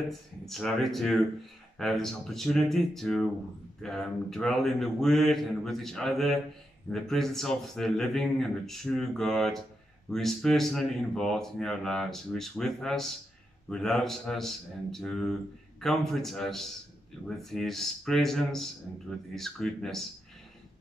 beloved. It's lovely to have this opportunity to um, dwell in the Word and with each other in the presence of the living and the true God who is personally involved in our lives, who is with us, who loves us, and who comforts us with His presence and with His goodness.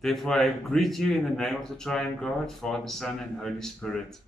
Therefore, I greet you in the name of the Triune God, Father, Son, and Holy Spirit.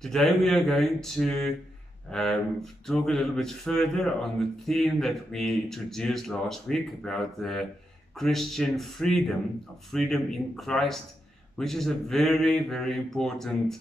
Today we are going to um, talk a little bit further on the theme that we introduced last week about the Christian freedom, freedom in Christ, which is a very, very important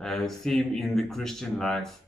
uh, theme in the Christian life.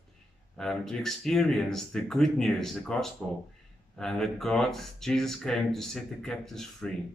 Um, to experience the good news, the gospel, and that God, Jesus came to set the captives free.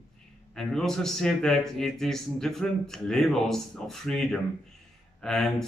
And we also said that it is in different levels of freedom and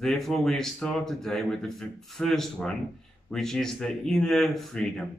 therefore, we start today with the first one, which is the inner freedom,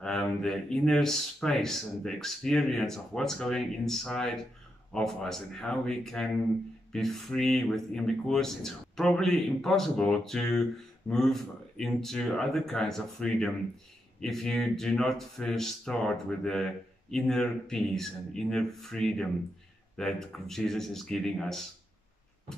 um, the inner space and the experience of what's going inside of us and how we can be free within, because it's probably impossible to move into other kinds of freedom if you do not first start with the inner peace and inner freedom that Jesus is giving us.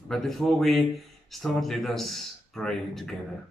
But before we start, let us pray together.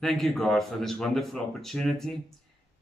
Thank you, God, for this wonderful opportunity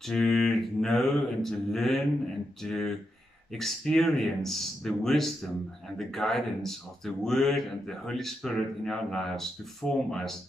to know and to learn and to experience the wisdom and the guidance of the Word and the Holy Spirit in our lives to form us.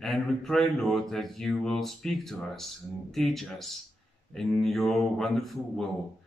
And we pray, Lord, that you will speak to us and teach us in your wonderful will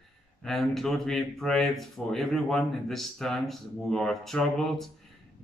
and Lord, we pray for everyone in this times who are troubled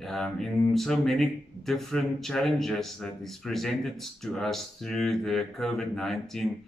um, in so many different challenges that is presented to us through the COVID-19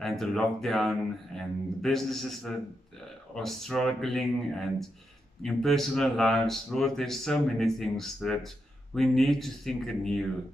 and the lockdown and businesses that uh, are struggling and in personal lives. Lord, there's so many things that we need to think anew.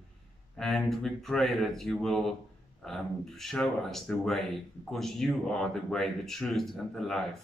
And we pray that you will um, show us the way, because you are the way, the truth, and the life.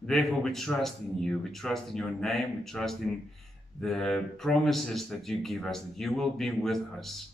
Therefore, we trust in you. We trust in your name. We trust in the promises that you give us, that you will be with us.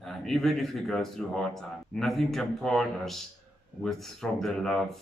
And even if we go through hard times, nothing can part us with from the love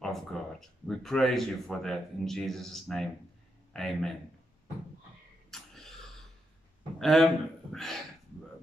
of God. We praise you for that in Jesus' name. Amen. Um,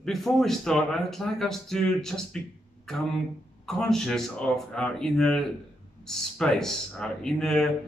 before we start, I'd like us to just be become conscious of our inner space, our inner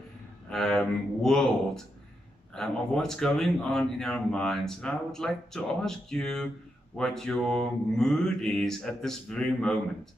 um, world, um, of what's going on in our minds. And I would like to ask you what your mood is at this very moment.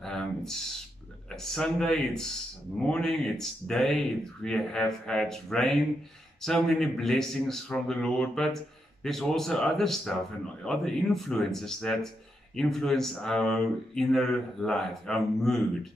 Um, it's Sunday, it's morning, it's day, we have had rain, so many blessings from the Lord, but there's also other stuff and other influences that influence our inner life, our mood.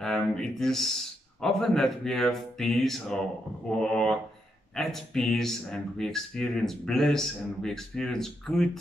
Um, it is often that we have peace or, or at peace and we experience bliss and we experience good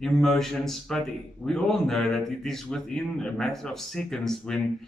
emotions, but we all know that it is within a matter of seconds when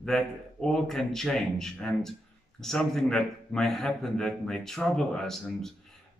that all can change and something that may happen that may trouble us and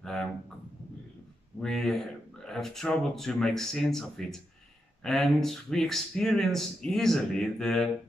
um, we have trouble to make sense of it. And we experience easily the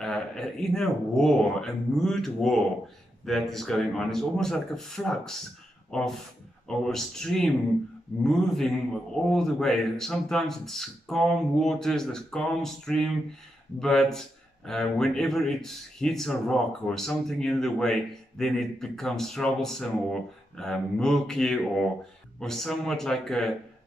uh, inner war, a mood war that is going on. It's almost like a flux of, of a stream moving all the way. Sometimes it's calm waters, this calm stream, but uh, whenever it hits a rock or something in the way, then it becomes troublesome or um, milky or, or somewhat like a,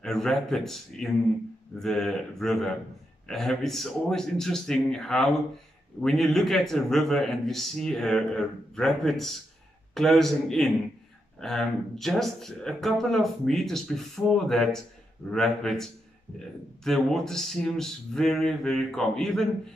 a rapid in the river. Uh, it's always interesting how when you look at a river and you see a, a rapids closing in, um, just a couple of meters before that rapid, uh, the water seems very, very calm. Even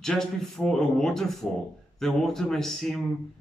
just before a waterfall, the water may seem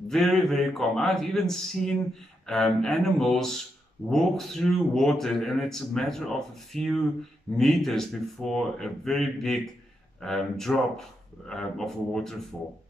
very, very calm. I've even seen um, animals walk through water and it's a matter of a few meters before a very big um, drop um, of a waterfall.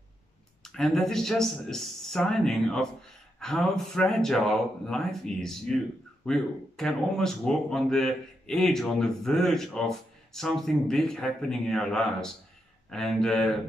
And that is just a signing of how fragile life is. You We can almost walk on the edge, on the verge of something big happening in our lives. And, uh,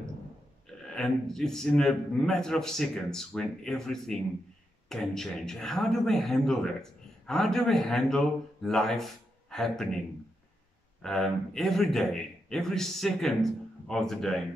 and it's in a matter of seconds when everything can change. How do we handle that? How do we handle life happening um, every day, every second of the day?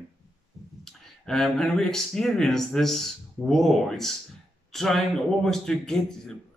Um, and we experience this war. It's trying always to get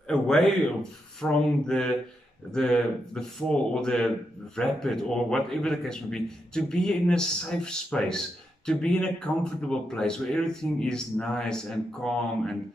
away from the the the fall or the rapid or whatever the case may be, to be in a safe space, to be in a comfortable place where everything is nice and calm and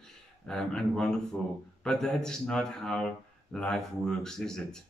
um, and wonderful. But that is not how life works, is it?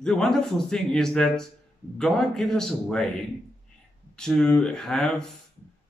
The wonderful thing is that God gives us a way to have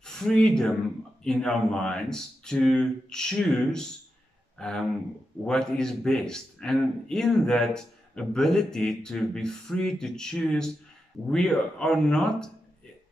freedom in our minds to choose um, what is best. And in that ability to be free to choose, we are not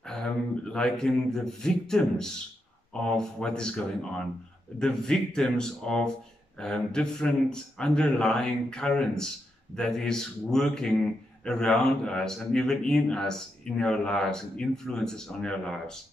um, like in the victims of what is going on, the victims of um, different underlying currents that is working around us and even in us in our lives and influences on our lives.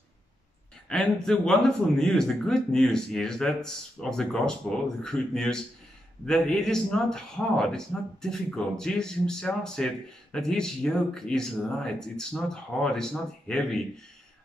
And the wonderful news, the good news is that of the gospel, the good news, that it is not hard, it's not difficult. Jesus himself said that his yoke is light, it's not hard, it's not heavy.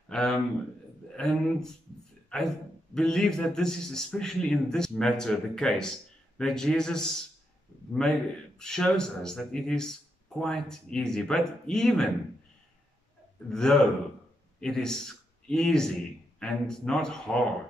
Um, and I believe that this is especially in this matter the case, that Jesus may, shows us that it is quite easy. But even though it is easy, and not hard.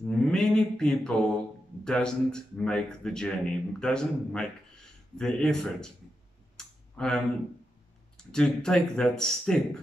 Many people doesn't make the journey, doesn't make the effort um, to take that step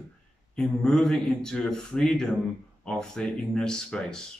in moving into a freedom of their inner space.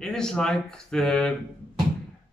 It is like the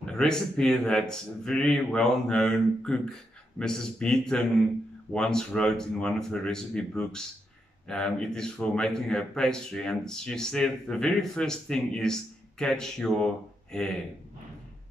recipe that very well-known cook Mrs. Beeton once wrote in one of her recipe books um, it is for making a pastry. And she said the very first thing is catch your hare.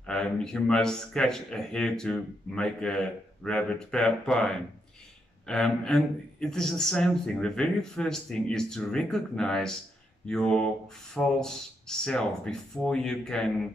Um, you must catch a hare to make a rabbit pie. Um, and it is the same thing. The very first thing is to recognize your false self before you can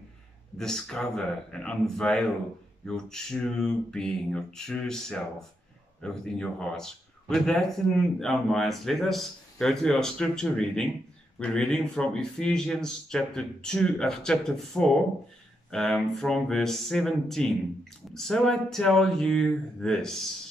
discover and unveil your true being, your true self within your hearts. With that in our minds, let us go to our scripture reading. We're reading from Ephesians chapter 2, uh, chapter 4, um, from verse 17. So I tell you this,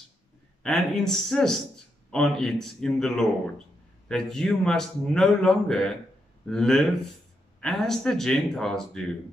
and insist on it in the Lord, that you must no longer live as the Gentiles do,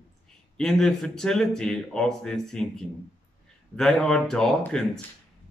in the fertility of their thinking. They are darkened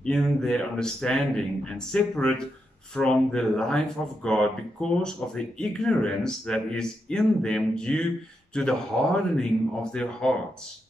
in their understanding and separate from the life of God because of the ignorance that is in them due to the hardening of their hearts.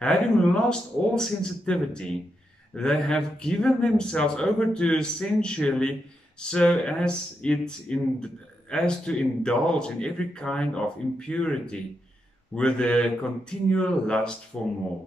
Having lost all sensitivity, they have given themselves over to essentially so as it in, as to indulge in every kind of impurity with a continual lust for more.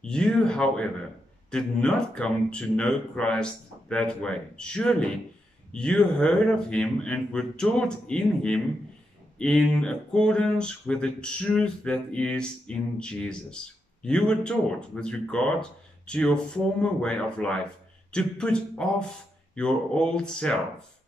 You, however, did not come to know Christ that way. Surely you heard of him and were taught in him in accordance with the truth that is in Jesus. You were taught with regard to your former way of life to put off your old self,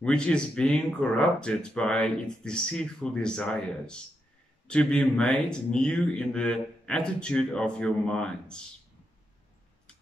which is being corrupted by its deceitful desires, to be made new in the attitude of your minds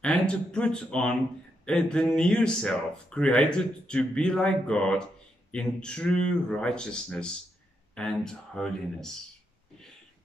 and to put on uh, the new self, created to be like God in true righteousness and holiness.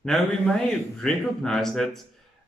Now, we may recognize that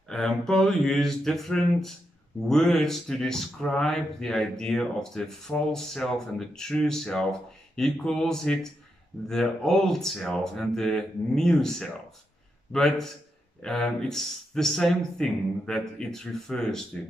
um, Paul used different words to describe the idea of the false self and the true self. He calls it the old self and the new self. But um, it's the same thing that it refers to.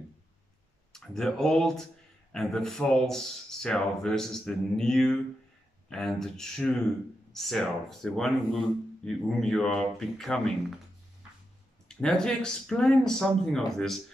The old and the false self versus the new and the true self, the one who, whom you are becoming. Now, to explain something of this,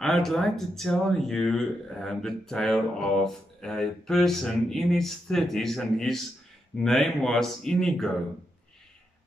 I'd like to tell you um, the tale of a person in his 30s, and his name was Inigo.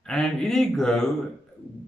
And Inigo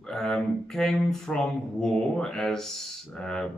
um, came from war as uh,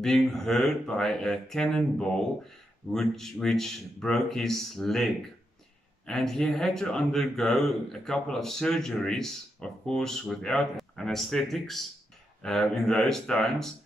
being hurt by a cannonball which, which broke his leg. And he had to undergo a couple of surgeries, of course, without anesthetics uh, in those times.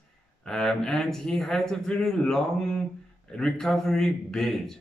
Um, and he had a very long recovery bed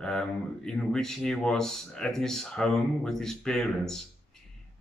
um, in which he was at his home with his parents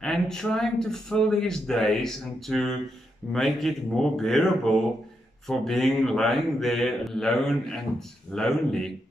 and trying to fill his days and to make it more bearable for being lying there alone and lonely,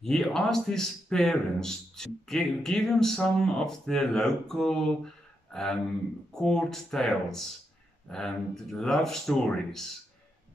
he asked his parents to give, him some of the local um, court tales and love stories.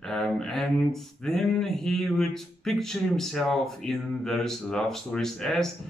Um, and then he would picture himself in those love stories as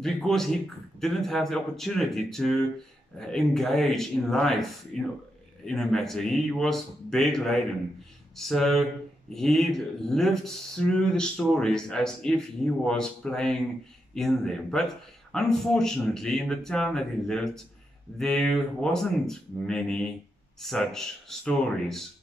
because he didn't have the opportunity to uh, engage in life in, in a matter. He was bedridden. So he lived through the stories as if he was playing in them. But unfortunately, in the town that he lived, there wasn't many such stories.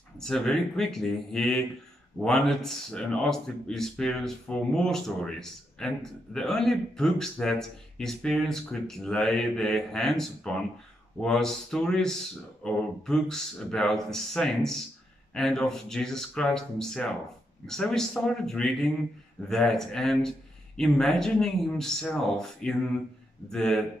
So very quickly, he wanted and asked his parents for more stories. And the only books that his parents could lay their hands upon was stories or books about the saints and of Jesus Christ himself. So we started reading that and imagining himself in the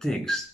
text.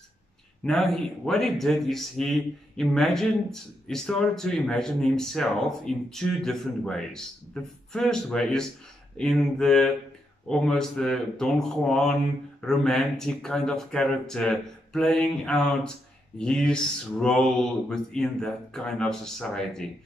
Now, he, what he did is he imagined, he started to imagine himself in two different ways. The first way is in the almost the Don Juan romantic kind of character, playing out his role within that kind of society.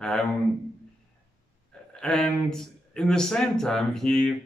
Um, and in the same time, he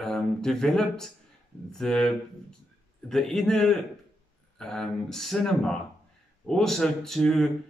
um, developed the, the inner um, cinema also to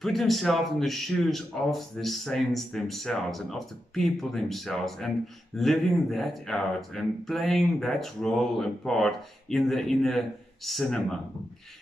put himself in the shoes of the saints themselves and of the people themselves and living that out and playing that role and part in the inner cinema.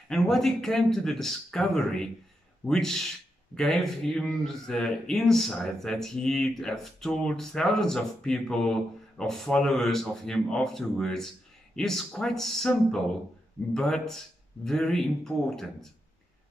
And what he came to the discovery, which gave him the insight that he'd have taught thousands of people or followers of him afterwards, is quite simple but very important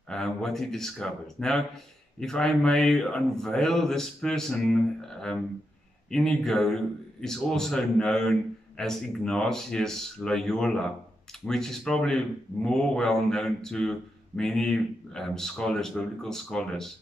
uh, what he discovered. Now, if I may unveil this person, um, Inigo is also known as Ignatius Loyola, which is probably more well known to many um, scholars, biblical scholars,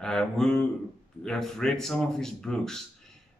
uh, who have read some of his books.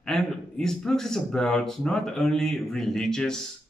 And his books is about not only religious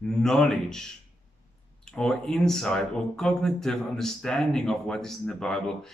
knowledge, or insight or cognitive understanding of what is in the Bible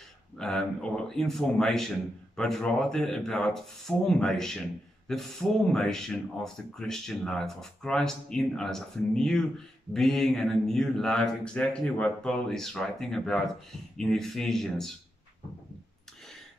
um, or information, but rather about formation, the formation of the Christian life, of Christ in us, of a new being and a new life, exactly what Paul is writing about in Ephesians.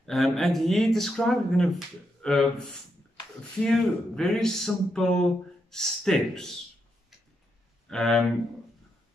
Um, and he described in a, a few very simple steps. Um,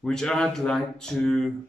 which I'd like to,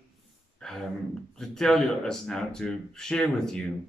um, to tell you as now, to share with you.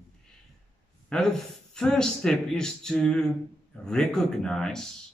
Now, the first step is to recognize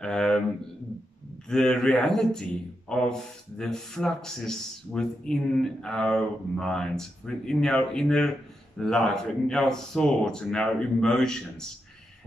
um, the reality of the fluxes within our minds, within our inner life, in our thoughts and our emotions,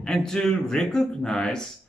and to recognize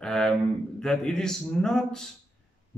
um, that it is not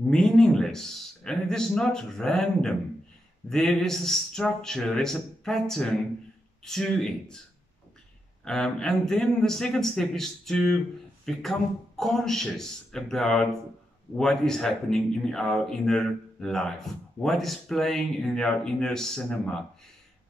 meaningless and it is not random. There is a structure, there's a pattern to it. Um, and then the second step is to become conscious about what is happening in our inner life, what is playing in our inner cinema,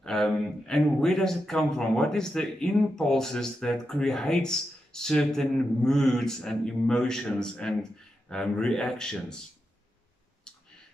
um, and where does it come from? What is the impulses that creates certain moods and emotions and um, reactions?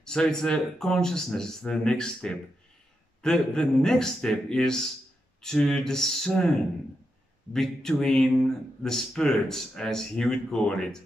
So it's a consciousness, it's the next step. The, the next step is to discern between the spirits, as he would call it.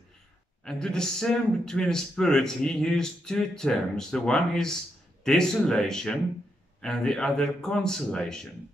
And to discern between the spirits, he used two terms. The one is desolation, and the other consolation.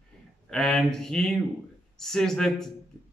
And he says that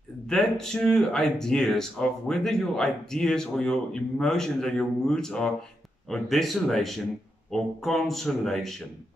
that two ideas of whether your ideas or your emotions or your moods are, are desolation or consolation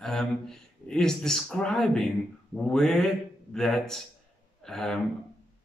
um, is describing where that um,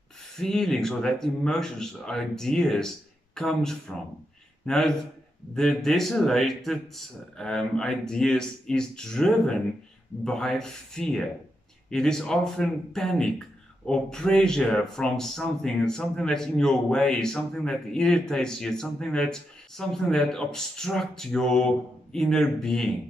feelings or that emotions, ideas comes from. Now, the desolated um, ideas is driven by fear. It is often panic or pressure from something, something that's in your way, something that irritates you, something that something that obstructs your inner being.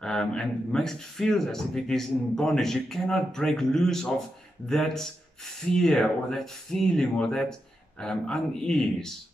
Um, and makes it feel as if it is in bondage. You cannot break loose of that fear or that feeling or that um, unease.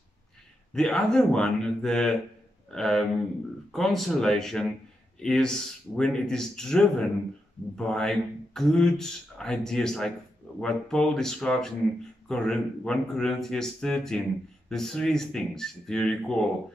The other one, the um, consolation, is when it is driven by good ideas, like what Paul describes in 1 Corinthians 13, the three things, if you recall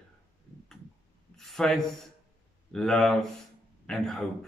faith, love, and hope.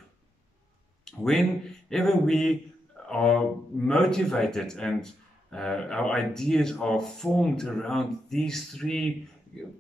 Whenever we are motivated and uh, our ideas are formed around these three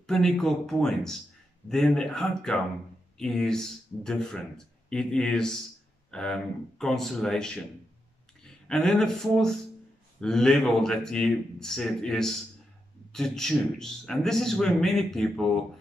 pinnacle points, then the outcome is different. It is um, consolation. And then the fourth level that he said is to choose. And this is where many people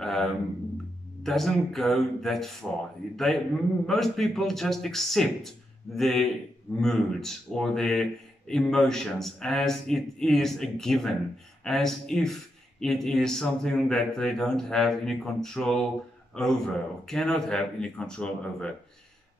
um, doesn't go that far. They, most people just accept their moods or their emotions as it is a given, as if it is something that they don't have any control over or cannot have any control over.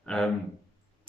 Um,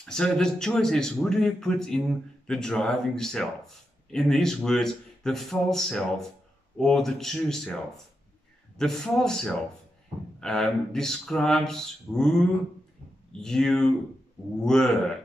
so the choice is who do you put in the driving self? In these words, the false self or the true self. The false self um, describes who you were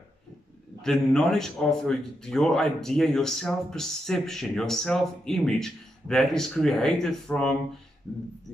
the knowledge of your idea, your self perception, your self image that is created from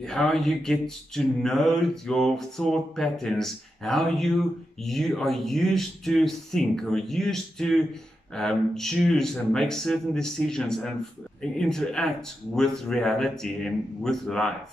how you get to know your thought patterns, how you you are used to think or used to um, choose and make certain decisions and interact with reality and with life.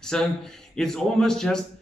So it's almost just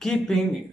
keeping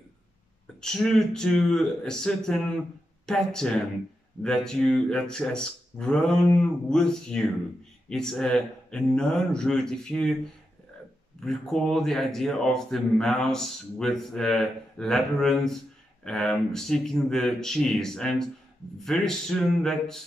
true to a certain pattern that you that has grown with you. It's a, a known route. If you uh, recall the idea of the mouse with a labyrinth um, seeking the cheese, and very soon that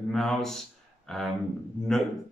mouse um, no,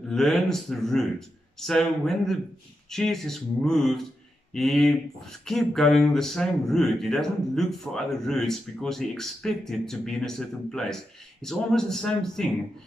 learns the route. So when the cheese is moved, he keep going the same route. He doesn't look for other routes because he expected to be in a certain place. It's almost the same thing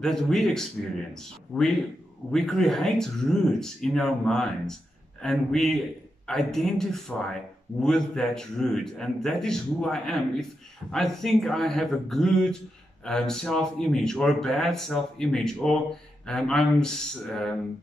that we experience. We we create roots in our minds and we identify with that root. and that is who I am. If I think I have a good um, self-image or a bad self-image or um, I'm um,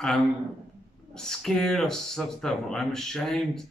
I'm scared of some stuff or I'm ashamed,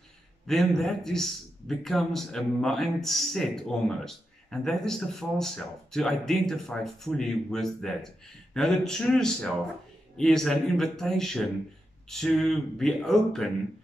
then that is becomes a mindset almost. And that is the false self, to identify fully with that. Now, the true self is an invitation to be open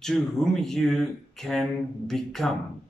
to whom you can become.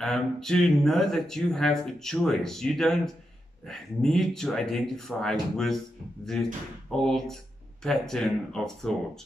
Um, to know that you have a choice. You don't need to identify with the old pattern of thought.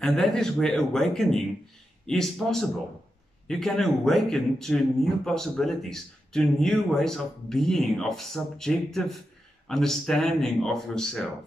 And that is where awakening is possible. You can awaken to new possibilities, to new ways of being, of subjective understanding of yourself.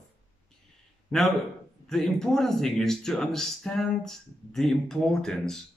Now, the important thing is to understand the importance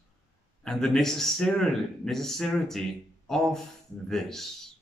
and the necessity of this.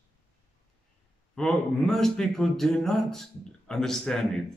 For most people do not understand it.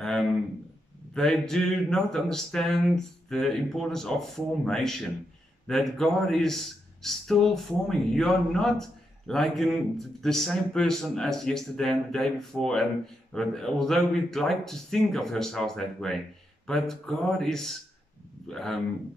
Um, they do not understand the importance of formation, that God is still forming. You are not like in the same person as yesterday and the day before, and although we'd like to think of ourselves that way, but God is um,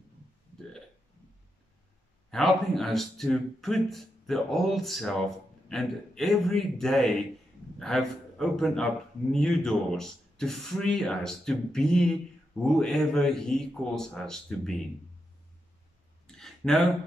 helping us to put the old self and every day have opened up new doors to free us to be whoever He calls us to be. Now,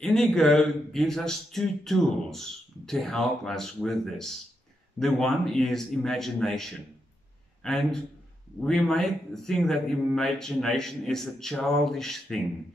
Inigo gives us two tools to help us with this. The one is imagination. And we might think that imagination is a childish thing,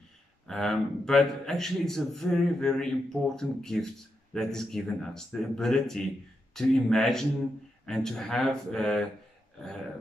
um, but actually it's a very, very important gift that is given us the ability to imagine and to have a, a,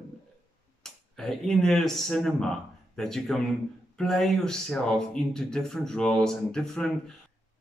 a inner cinema that you can play yourself into different roles and different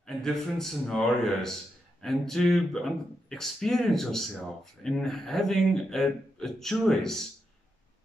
and different scenarios and to um, experience yourself in having a, a choice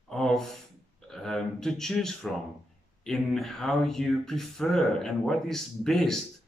of um, to choose from in how you prefer and what is best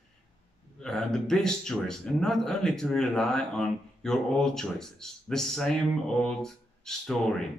uh, the best choice and not only to rely on your old choices the same old story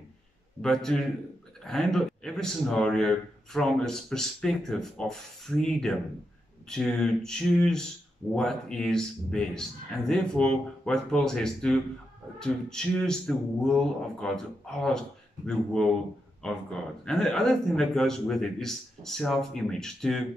but to handle every scenario from a perspective of freedom to choose what is best. And therefore, what Paul says, to, to choose the will of God, to ask the will of God. And the other thing that goes with it is self image, to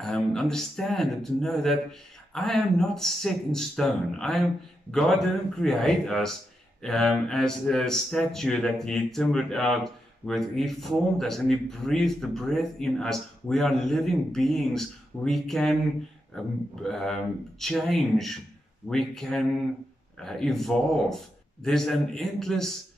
um, understand and to know that I am not set in stone. I am, God didn't create us um, as a statue that He timbered out with. He formed us and He breathed the breath in us. We are living beings. We can um, um, change. We can uh, evolve. There's an endless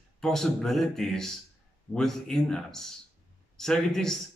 possibilities within us. So it is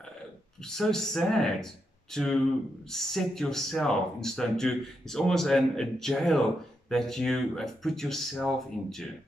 uh, so sad to set yourself in stone. To it's almost an, a jail that you have put yourself into.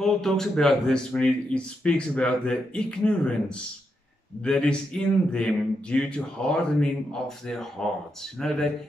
Paul talks about this when he, he speaks about the ignorance that is in them due to hardening of their hearts. You know, they,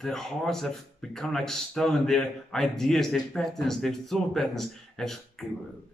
their hearts have become like stone. Their ideas, their patterns, their thought patterns have,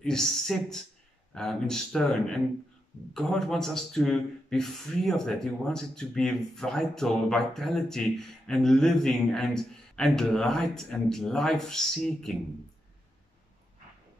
is set um, in stone. And God wants us to be free of that. He wants it to be vital, vitality, and living, and and light, and life-seeking,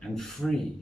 and free.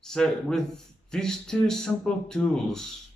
So, with these two simple tools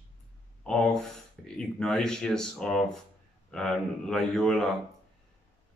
of Ignatius of um, Loyola,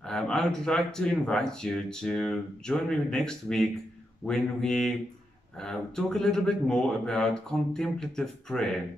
um, I would like to invite you to join me next week when we uh, talk a little bit more about contemplative prayer.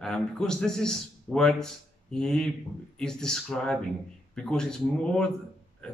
Um, because this is what he is describing, because it's more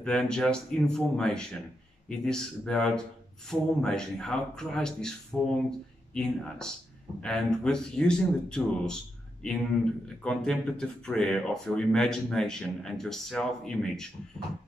than just information, it is about formation, how Christ is formed in us. And with using the tools in contemplative prayer of your imagination and your self image,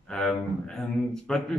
um, and but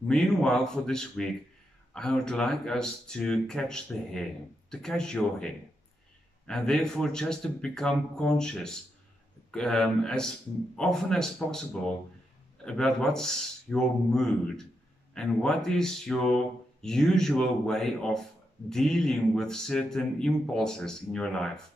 meanwhile, for this week, I would like us to catch the hare, to catch your hare, and therefore just to become conscious um, as often as possible about what's your mood and what is your usual way of dealing with certain impulses in your life.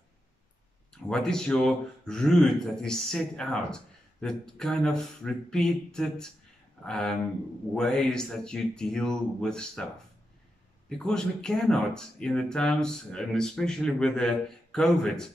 What is your route that is set out, that kind of repeated um, ways that you deal with stuff? Because we cannot, in the times, and especially with the COVID,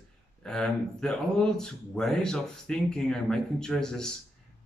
um, the old ways of thinking and making choices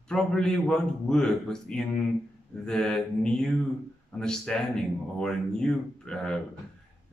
probably won't work within the new understanding or a new uh,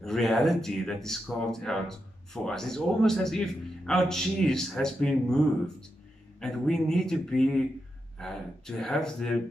reality that is carved out for us. It's almost as if our cheese has been moved, and we need to be uh, to have the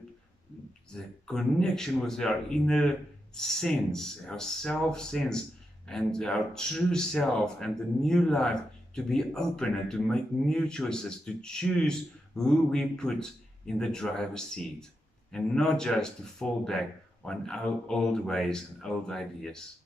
the connection with our inner sense, our self sense, and our true self, and the new life to be open and to make new choices, to choose who we put in the driver's seat and not just to fall back on our old ways and old ideas.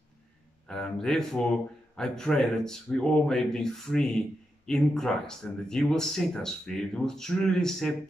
Um, therefore, I pray that we all may be free in Christ and that you will set us free. You will truly set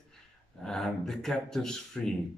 um, the captives free,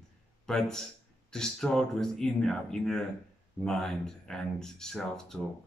but to start within our inner mind and self talk.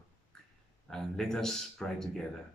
And let us pray together.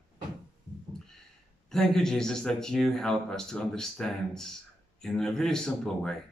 Thank you, Jesus, that you help us to understand in a really simple way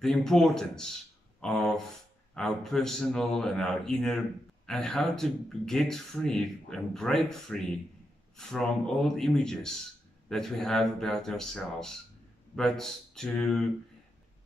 the importance of our personal and our inner and how to get free and break free from old images that we have about ourselves, but to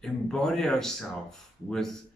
embody ourselves with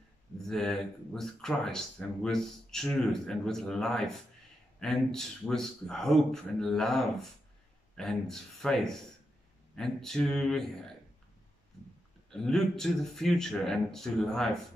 the with Christ and with truth and with life and with hope and love and faith and to look to the future and to life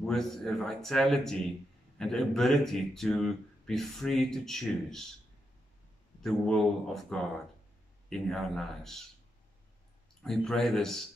with a vitality and ability to be free to choose the will of God in our lives. We pray this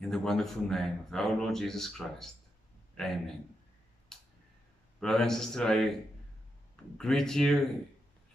in the wonderful name of our Lord Jesus Christ. Amen. Brother and sister, I greet you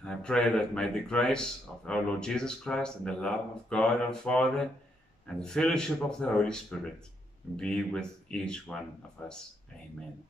and I pray that may the grace of our Lord Jesus Christ and the love of God our Father and the fellowship of the Holy Spirit be with each one of us. Amen.